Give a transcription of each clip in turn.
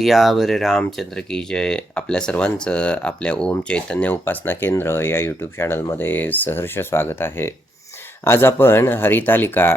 यावर रामचंद्र की जय. आपल्या सर्वांचं आपल्या ओम चैतन्य उपासना केंद्र या यूट्यूब चॅनलमध्ये सहर्ष स्वागत आहे. आज आपण हरितालिका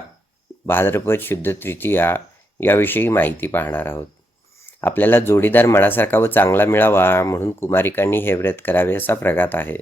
भाद्रपद शुद्ध तृतीया याविषयी माहिती पाहणार आहोत. आपल्याला जोडीदार मनासारखा व चांगला मिळावा म्हणून कुमारिकांनी हे व्रत करावे असा प्रघात आहे.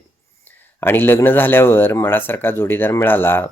आणि लग्न झाल्यावर मनासारखा जोडीदार मिळाला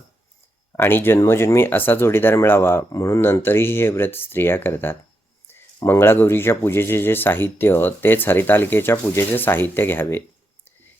आणि जन्मोजन्मी असा जोडीदार मिळावा म्हणून नंतरही हे व्रत स्त्रिया करतात. मंगळागौरीच्या पूजेचे जे साहित्य तेच हरितालिकेच्या पूजेचे साहित्य घ्यावे.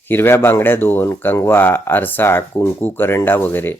हिरव्या बांगड्या दोन कंगवा आरसा कुंकू करंडा वगैरे.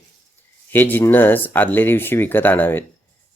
हे जिन्नस आदल्या दिवशी विकत आणावेत.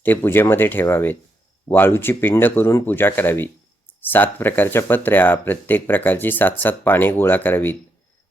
ते पूजेमध्ये ठेवावेत. वाळूची पिंड करून पूजा करावी. सात प्रकारच्या पत्र्या प्रत्येक प्रकारची सात सात पाने गोळा करावीत.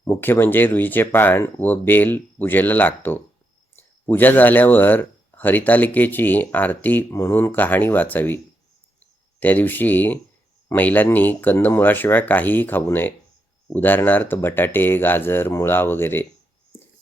मुख्य म्हणजे रुईचे पान व बेल पूजेला लागतो. पूजा झाल्यावर हरितालिकेची आरती म्हणून कहाणी वाचावी. त्या दिवशी महिलांनी कंदमुळाशिवाय काहीही खाऊ नये. उदाहरणार्थ बटाटे गाजर मुळा वगैरे.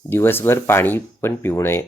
दिवसभर पाणी पण पिऊ नये.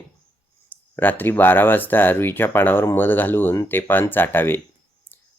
रात्री बारा वाजता रुईच्या पानावर मध घालून ते पान चाटावे.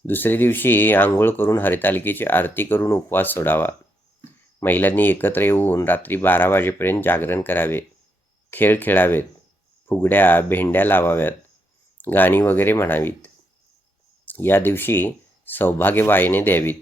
दुसऱ्या दिवशी आंघोळ करून हरितालिकेची आरती करून उपवास सोडावा. महिलांनी एकत्र येऊन रात्री बारा वाजेपर्यंत जागरण करावे. खेळ खेळावेत. फुगड्या भेंड्या लावाव्यात. गाणी वगैरे म्हणावीत. या दिवशी सौभाग्यवायने द्यावीत.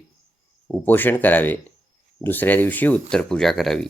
उपोषण करावे. दुसऱ्या दिवशी उत्तर पूजा करावी.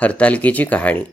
हरतालिकेची कहाणी.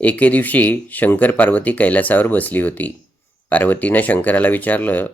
एके दिवशी शंकर पार्वती कैलासावर बसली होती. पार्वतीनं शंकराला विचारलं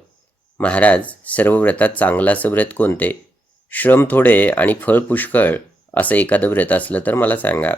महाराज सर्व व्रतात चांगलं असं व्रत कोणते? श्रम थोडे आणि फळ पुष्कळ असं एखादं व्रत असलं तर मला सांगा.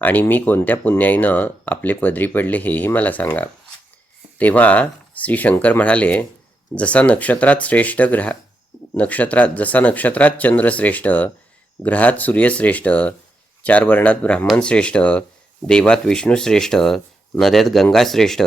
आणि मी कोणत्या पुण्याईनं आपले पदरी पडले हेही मला सांगा. तेव्हा श्री शंकर म्हणाले जसा नक्षत्रात श्रेष्ठ ग्रहा नक्षत्रात जसा नक्षत्रात चंद्र श्रेष्ठ ग्रहात सूर्यश्रेष्ठ चार वर्णात ब्राह्मण श्रेष्ठ देवात विष्णू श्रेष्ठ नद्यात गंगा श्रेष्ठ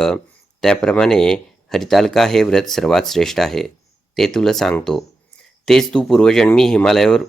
त्याप्रमाणे हरितालका हे व्रत सर्वात श्रेष्ठ आहे. ते तुला सांगतो. तेच तू पूर्वजन्मी हिमालयावर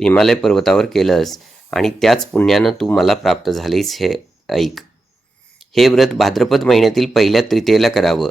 हिमालय पर्वतावर केलंस आणि त्याच पुण्यानं तू मला प्राप्त झालीस हे ऐक. हे व्रत भाद्रपद महिन्यातील पहिल्या तृतीयेला करावं.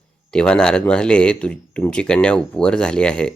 तेव्हा नारद म्हणाले तु तुमची कन्या उपवर झाली आहे.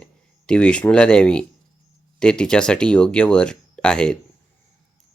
ती विष्णूला द्यावी. ते तिच्यासाठी योग्य वर आहेत.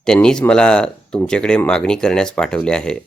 त्यांनीच मला तुमच्याकडे मागणी करण्यास पाठवले आहे.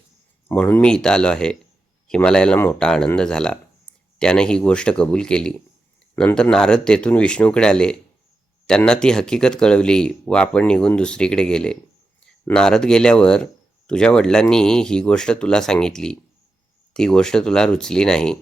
म्हणून मी इथं आलो आहे. हिमालयाला मोठा आनंद झाला. त्यानं ही गोष्ट कबूल केली. नंतर नारद तेथून विष्णूकडे आले. त्यांना ती हकीकत कळवली व आपण निघून दुसरीकडे गेले. नारद गेल्यावर तुझ्या वडिलांनी ही गोष्ट तुला सांगितली. ती गोष्ट तुला रुचली नाही.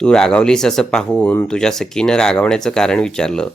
तू रागावलीस असं पाहून तुझ्या सखीनं रागावण्याचं कारण विचारलं.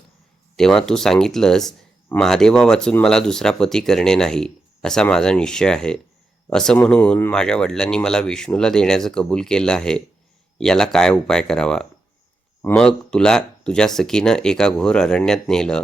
तेव्हा तू सांगितलंस महादेवा वाचून मला दुसरा पती करणे नाही असा माझा निश्चय आहे. असं म्हणून माझ्या वडिलांनी मला विष्णूला देण्याचं कबूल केलं आहे. याला काय उपाय करावा? मग तुला तुझ्या सखीनं एका घोर अरण्यात नेलं.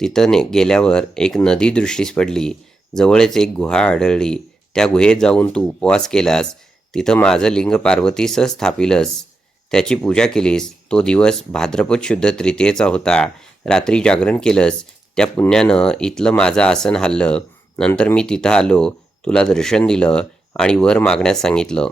तिथं ने गेल्यावर एक नदी दृष्टीस पडली. जवळच एक गुहा आढळली. त्या गुहेत जाऊन तू उपवास केलास. तिथं माझं लिंग पार्वतीसह स्थापिलंस. त्याची पूजा केलीस तो दिवस भाद्रपद शुद्ध तृतीयेचा होता. रात्री जागरण केलंस त्या पुण्यानं इथलं माझं आसन हल्लं नंतर मी तिथं आलो तुला दर्शन दिलं आणि वर मागण्यास सांगितलं.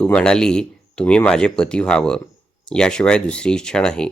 तू म्हणाली तुम्ही माझे पती व्हावं. याशिवाय दुसरी इच्छा नाही.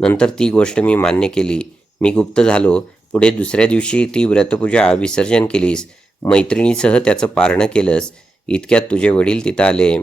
नंतर ती गोष्ट मी मान्य केली. मी गुप्त झालो. पुढे दुसऱ्या दिवशी ती व्रतपूजा विसर्जन केलीस. मैत्रिणीसह त्याचं पारणं केलंस. इतक्यात तुझे वडील तिथं आले.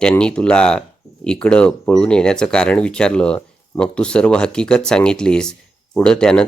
त्यांनी तुला इकडं पळून येण्याचं कारण विचारलं मग तू सर्व हकीकत सांगितलीस पुढं त्यानं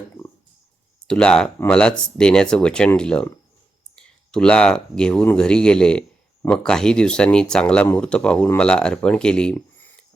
तुला मलाच देण्याचं वचन दिलं. तुला घेऊन घरी गेले मग काही दिवसांनी चांगला मुहूर्त पाहून मला अर्पण केली.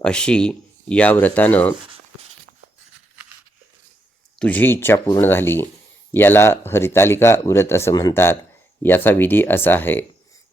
अशी या व्रतानं तुझी इच्छा पूर्ण झाली. याला हरितालिका व्रत असं म्हणतात याचा विधी असा आहे.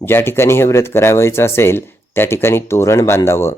ज्या ठिकाणी हे व्रत करावायचं असेल त्या ठिकाणी तोरण बांधावं.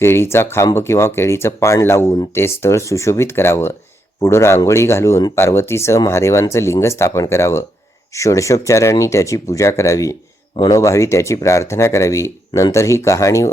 केळीचा खांब किंवा केळीचं पान लावून ते स्थळ सुशोभित करावं. पुढं रांगोळी घालून पार्वतीसह महादेवांचं लिंग स्थापन करावं. षोडशोपचारांनी त्याची पूजा करावी. मनोभावी त्याची प्रार्थना करावी. नंतर ही कहाणी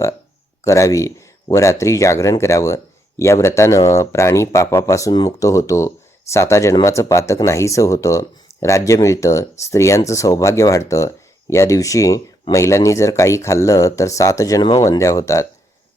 करावी व रात्री जागरण करावं. या व्रतानं प्राणी पापापासून मुक्त होतो. साता जन्माचं पातक नाहीसं होतं. राज्य मिळतं. स्त्रियांचं सौभाग्य वाढतं. या दिवशी महिलांनी जर काही खाल्लं तर सात जन्म वंद्या होतात.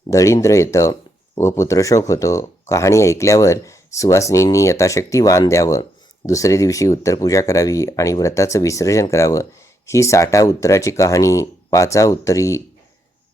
दळींद्र येतं व पुत्रशोक होतो. कहाणी ऐकल्यावर सुवासिनींनी यथाशक्ती वान द्यावं. दुसरे दिवशी उत्तरपूजा करावी आणि व्रताचं विसर्जन करावं. ही साठा उत्तराची कहाणी पाचा उत्तरी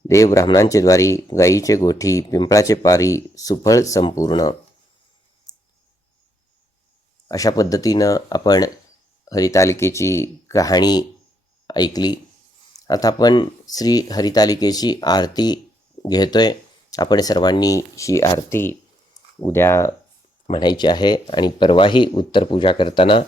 देव ब्राह्मणांचे द्वारी गाईचे गोठी पिंपळाचे पारी सुफळ संपूर्ण. अशा पद्धतीनं आपण हरितालिकेची कहाणी ऐकली. आता आपण श्री हरितालिकेची आरती घेतोय. आपण सर्वांनी ही आरती उद्या म्हणायची आहे आणि परवाही उत्तर पूजा करताना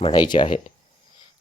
म्हणायची आहे.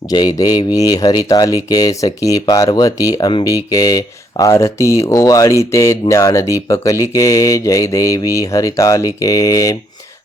जय देवी हरितालिके सखी पार्वती अंबिके आरती ओवाळी ते जय देवी हरितालिके.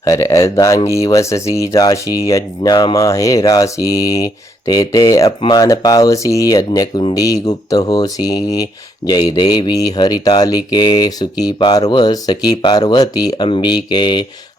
हर अर्धांगी वससी जाशी यज्ञा माहेरासी ते ते अपमान पावसी यज्ञकुंडी गुप्त होसी। जय देवी हरितालिके सुखी पार्व सखी पार्वती अंबिके।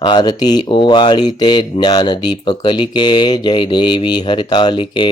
आरती ओवाळी ते ज्ञानदीपकलिके जय देवी हरितालिके।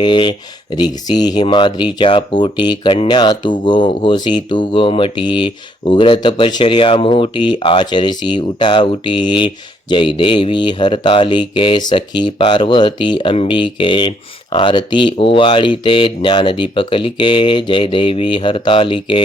रिगसी हिमाद्रीच्या पोटी कन्या तू गो होसी तू गोमटी। उग्र तपश्चर्या मोठी आचरसी उठा उठी जय देवी हरतालिके सखी पार्वती अंबिके। आरती ओवाळी ते ज्ञानदीपकलिके जय देवी हरतालिके.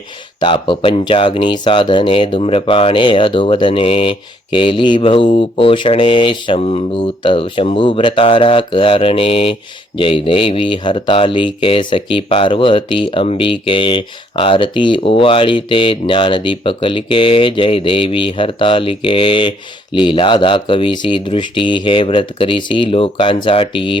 ताप पंचाग्नी साधने धूम्रपाणे अधोवदने केली भाऊ पोषणे शंभूत शंभूव्रतारा कारणे जय देवी हरतालिके सखी पार्वती अंबिके। आरती ओवाळीते ज्ञानदीपकलिके जयदेवी जय देवी हरतालिके। लीला दाखविसी दृष्टी हे व्रत करीसी लोकांसाठी।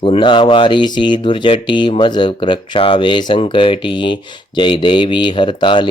पुन्हा वारीसी दुर्जटी मज रक्षावे संकटी। जय देवी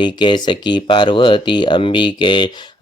अंबिके सखी पार्वती अंबिके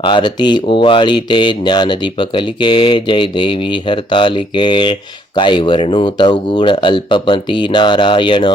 आरती ओवाळी ते ज्ञानदीप कलिके जय देवी हरतालिके काय वर्णू तवगुण अल्पपती नारायण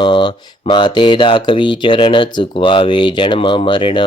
माते दाखवी चरण चुकवावे जन्म मरण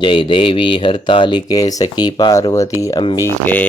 जय देवी हरतालिके सखी पार्वती अंबिके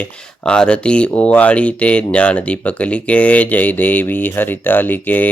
आरती ओवाळी ते ज्ञानदीप कलिके जय देवी हरितालिके.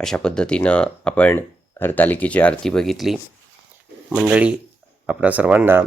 अशा पद्धतीनं आपण हरतालिकेची आरती बघितली. मंडळी आपल्या सर्वांना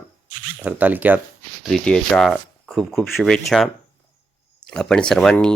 हरतालिक्यात तृतीयेच्या खूप खूप शुभेच्छा. आपण सर्वांनी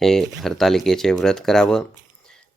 हे हरतालिकेचे व्रत करावं.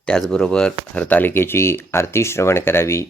त्याचबरोबर हरतालिकेची आरती श्रवण करावी.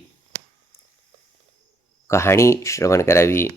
कहाणी श्रवण करावी.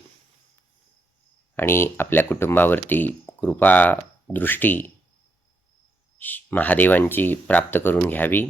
आणि आपल्या कुटुंबावरती कृपा दृष्टी महादेवांची प्राप्त करून घ्यावी.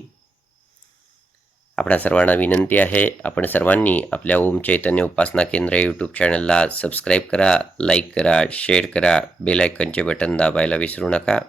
आपणा सर्वांना विनंती आहे. आपण सर्वांनी आपल्या ओम चैतन्य उपासना केंद्र यूट्यूब चॅनलला सबस्क्राईब करा लाईक करा शेअर करा. बेल बटन दाबायला विसरू नका.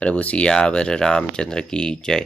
प्रभू सियावर रामचंद्र की जय.